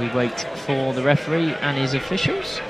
We wait for the referee and his officials.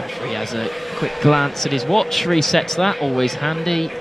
Referee has a quick glance at his watch, resets that, always handy.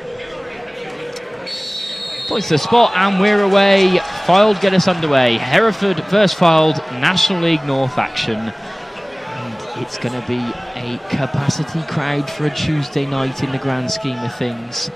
Points the spot, and we're away. Fylde get us underway. Hereford versus Fylde, National League North action. And it's going to be a capacity crowd for a Tuesday night in the grand scheme of things.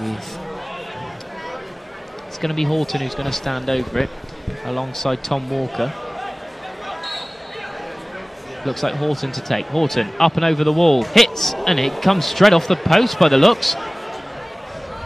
With it's going to be Horton who's going to stand over it alongside Tom Walker. Looks like Horton to take. Horton up and over the wall. Hits, and it comes straight off the post by the looks.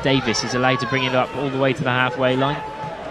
Davis is allowed to bring it up all the way to the halfway line.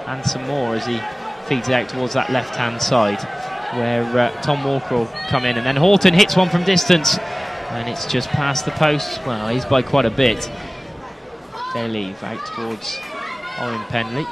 And some more as he feeds it out towards that left hand side where uh, Tom Walker will come in. And then Horton hits one from distance. And it's just past the post. Well, he's by quite a bit. They leave out towards Owen Pendley.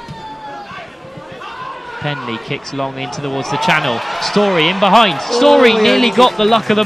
Pendley kicks long in towards the channel. Story in behind. Story Oh, yeah, nearly he got the luck of the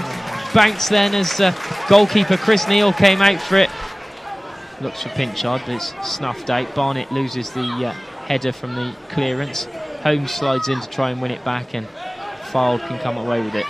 bounce then as uh, goalkeeper Chris Neal came out for it. Looks for Pinchard, but it's snuffed out. Barnett loses the uh, header from the clearance. Holmes slides in to try and win it back, and Fylde can come away with it.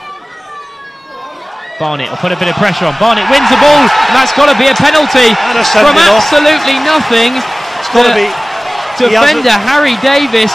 Barnett will put a bit of pressure on. Barnett wins the ball, and that's got to be a penalty from sending off. absolutely nothing. It's got to be. Defender Harry Davis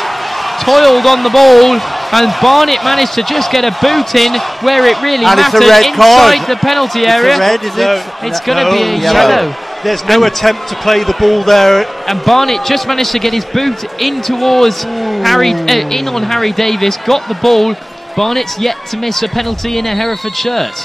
toiled on the ball, and Barnett managed to just get a boot in where it really And it's a mattered red inside card. the penalty It's a area. red, is No. it? It's No. going to be a Yellow. yellow. There's no attempt to play the ball there. And Barnett just managed to get his boot in towards Harry, uh, in on Harry Davis, got the ball. Barnett's yet to miss a penalty in a Hereford shirt.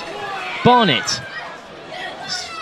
Barnett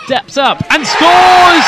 steps up and scores!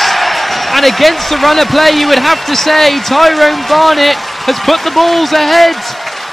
And against the runner play, you would have to say Tyrone Barnett has put the balls ahead.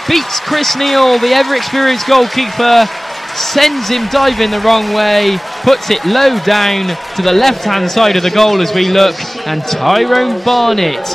Beats Chris Neal, the ever experienced goalkeeper, sends him diving the wrong way, puts it low down to the left hand side of the goal as we look, and Tyrone Barnett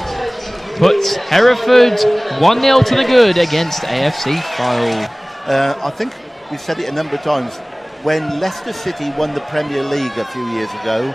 puts Hereford 1 0 to the good against AFC Fylde. Uh, I think we've said it a number of times. When Leicester City won the Premier League a few years ago,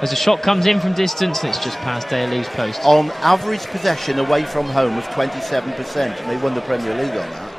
As a shot comes in from distance, and it's just past Daly's post. on average possession away from home was 27%, and they won the Premier League on that.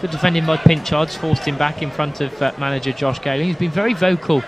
Good defending by Pinchards, forced him back in front of uh, manager Josh Gowling. He's been very vocal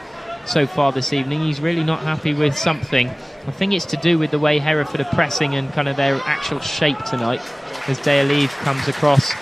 so far this evening. He's really not happy with something. I think it's to do with the way Hereford are pressing and kind of their actual shape tonight. As Dale comes across,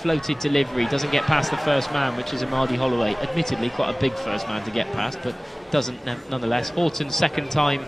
floated delivery, doesn't get past the first man, which is Amadi Holloway. Admittedly, quite a big first man to get past, but doesn't nonetheless. Horton's second time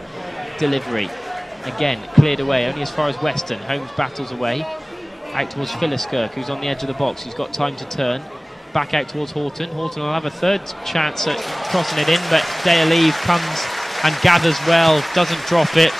delivery. Again, cleared away, only as far as Weston. Holmes battles away out towards Philliskirk, who's on the edge of the box. He's got time to turn. Back out towards Horton. Horton will have a third chance at crossing it in, but Dale comes and gathers well, doesn't drop it.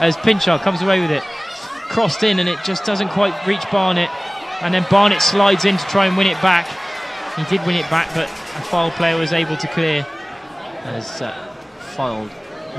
As Pinchard comes away with it, crossed in, and it just doesn't quite reach Barnett. And then Barnett slides in to try and win it back. He did win it back, but a foul player was able to clear as uh, Fylde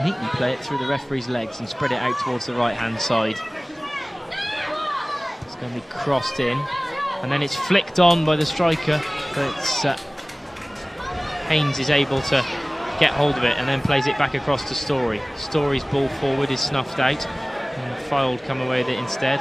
neatly play it through the referee's legs and spread it out towards the right hand side. It's going to be crossed in, and then it's flicked on by the striker, but uh, Haynes is able to get hold of it and then plays it back across to Story. Story's ball forward is snuffed out, and Fylde come away with it instead.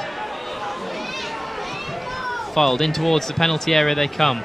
In towards the penalty area they come.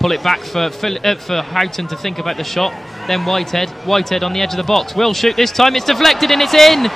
Pull it back for Phil- uh, for Houghton to think about the shot. Then Whitehead. Whitehead on the edge of the box. Will shoot this time. It's deflected and it's in.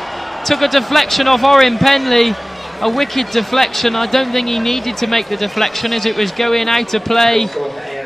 Took a deflection off Orrin Pendley. A wicked deflection. I don't think he needed to make the deflection as it was going out of play.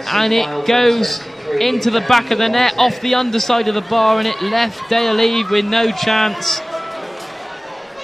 And it goes into the back of the net, off the underside of the bar, and it left Dale Eve with no chance.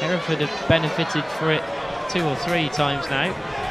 Hereford have benefited for it two or three times now.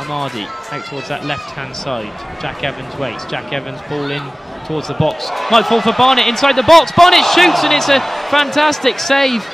Amadi out towards that left hand side. Jack Evans waits. Jack Evans ball in towards the box. Might fall for Barnett inside the box. Barnett shoots and it's a fantastic save.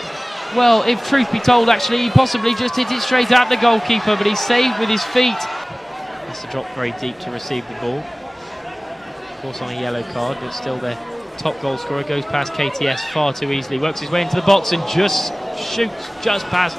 Well, if truth be told, actually, he possibly just hit it straight at the goalkeeper, but he saved with his feet. Has to drop very deep to receive the ball. Of course, on a yellow card, but still their top goal scorer goes past KTS far too easily. Works his way into the box and just shoots just past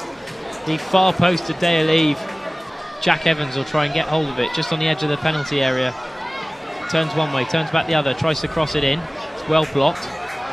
the far post of Dale Jack Evans will try and get hold of it just on the edge of the penalty area. Turns one way, turns back the other, tries to cross it in. It's well blocked.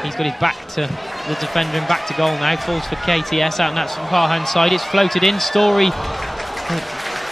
He's got his back to the defender and back to goal now. Falls for KTS out and that's from far hand side. It's floated in. Story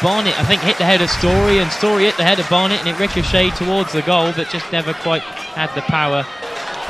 Barnett, I think, hit the head of Story, and Story hit the head of Barnett, and it ricocheted towards the goal, but just never quite had the power.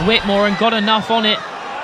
Whitmore and got enough on it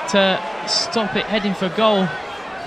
to stop it heading for goal.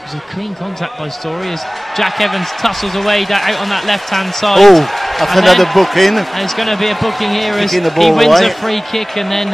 It was a clean contact by Story as Jack Evans tussles away out on that left-hand side. Oh, that's And another then- booking. And it's going to be a booking here as Kicking the he wins away. a free kick and then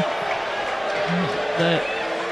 the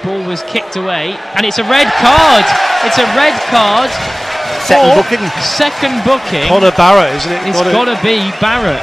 ball was kicked away. And it's a red card. It's a red card. Second booking. Second booking. Connor Barrett, isn't it? It's got to be Barrett.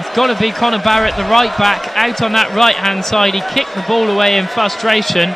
It's got to be Connor Barrett, the right back, out on that right hand side. He kicked the ball away in frustration.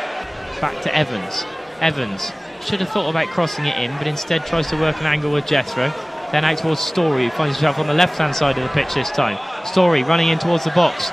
Back to Evans. Evans should have thought about crossing it in, but instead tries to work an angle with Jethro. Then out towards Story, who finds himself on the left hand side of the pitch this time. Story running in towards the box.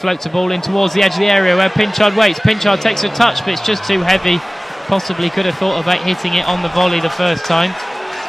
Floats the ball in towards the edge of the area where Pinchard waits. Pinchard takes a touch, but it's just too heavy. Possibly could have thought about hitting it on the volley the first time.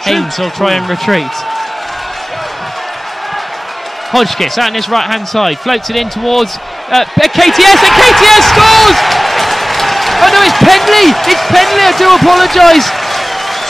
Haynes will try and retreat. Hodgkiss out on his right hand side, floats it in towards uh, KTS, and KTS scores! Oh no, it's Pendley! It's Pendley, I do apologise!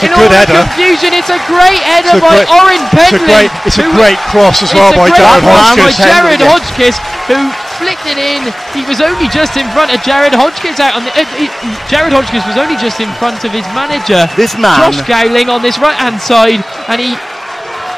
It's a In all good the header. confusion, it's a great header a by great- Orrin It's a Pendley. great, it's a who- great cross as it's well a by great Jared cross Hodgkiss. by Jared Yeah. Hodgkiss, who flicked it in. He was only just in front of Jared Hodgkiss out on the. Uh, he- Jared Hodgkiss was only just in front of his manager, This man- Josh Gowling, on this right hand side, and he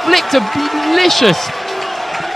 flicked a delicious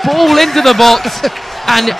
ball into the box, and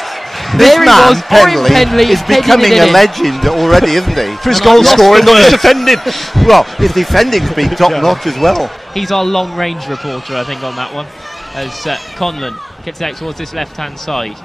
This there he man, was, Orrin Pendley, Pendley, is becoming a in. legend already, isn't he? For his And goal scoring, the not his defending. well, his defending's been top notch as well. He's our long range reporter, I think, on that one. As uh, Conlon gets out towards this left hand side.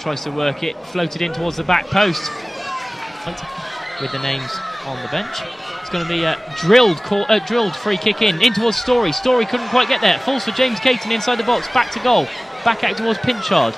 Tries to work it, floated in towards the back post. With the names on the bench. It's going to be a drilled call, uh, drilled free kick in, in towards Story. Story couldn't quite get there. Falls for James Caton inside the box, back to goal. Back out towards Pinchard.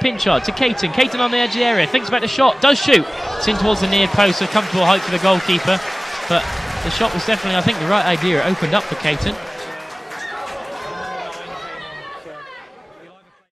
Pinchard to Caton. Caton on the edge of the area. Thinks about the shot. Does shoot. It's in towards the near post. A comfortable height for the goalkeeper. But the shot was definitely, I think, the right idea. It opened up for Caton.